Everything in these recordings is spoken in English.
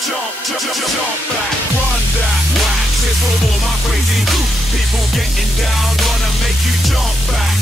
jump, jump, jump, jump back, run that wax. It's for all my crazy people getting down, gonna make you jump back.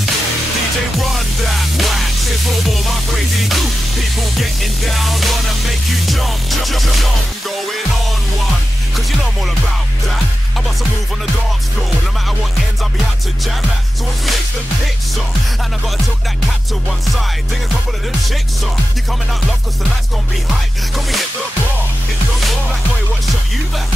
DJ, run that wax. It's for all my crazy people getting down, gonna make you jump, jump, jump, jump. Going on one, cause you know I'm all about that. I'm about to move on the dance floor, no matter what ends, I'll be out to jam at. So once we mix them hits off, and I gotta tilt that cap to one side, ding a couple of them chicks off. You coming out love, cause lights gonna be high.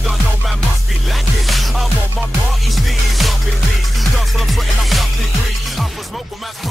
You don't know, man, must be lacking. I'm on my party steez, up in these. Dance till I'm sweating up nothing degrees. I'm for smoke, when man's